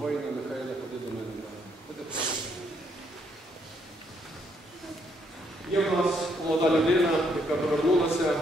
воїна Михайла, ходи до мене. Є в нас молода людина, яка повернулася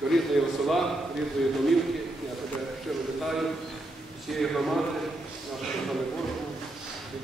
до рідного села, рідної домівки. Я тебе щиро вітаю, всієї громади, нашого Божого.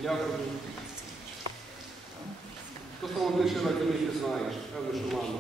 Дякую. Хто стало більше раділи, ти знаєш, певно, що мама.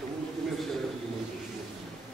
Тому і ми всі радіємо.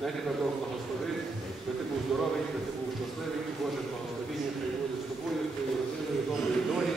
Навіть тебе Бог благословив, щоб ти був здоровий, щоб ти був щасливий, Боже благословіння хай буде з тобою, з твоєю родиною, доброї долі.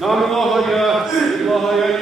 Намного я, благо благая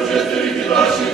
очисти віки наші,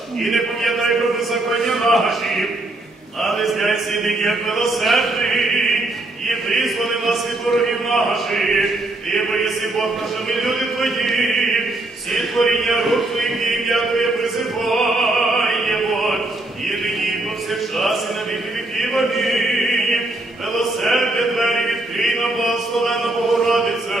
наших, ти боїси Бог нашими люди твої, всі творіння рук твоїх і ім'я Твоє призиваємо, і нині і повсякчас і на віки віків. Амінь. Милосердя двері відкрий нам, благословена Богородице,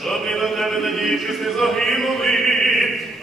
щоб ми на тебе надіючись не загинули,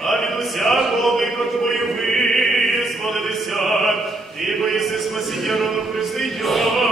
а від усякого виклику твою визволилися, ти боїси спасіння роду християнського.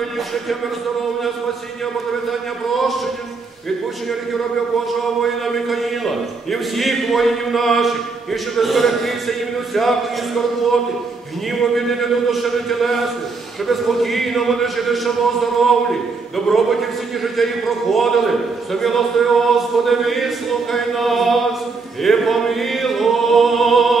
І щоб зберегтися їм усякої скорботи, гніву біди не до душевне тілесне, щоб спокійно вони жили в здоровлі, добробуті всі ті життя їх проходили, Собі Господи, вислухай нас і помилуй.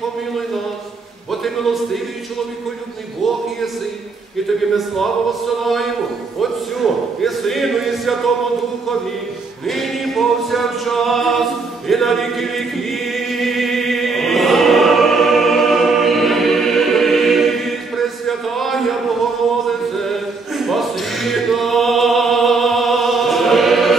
помилуй нас, бо ти милостивий, чоловіколюбний Бог і єси, і тобі ми славу воссилаємо, Отцю і Сину, і Святому Духові, нині повсякчас, і на віки віків.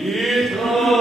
Господи,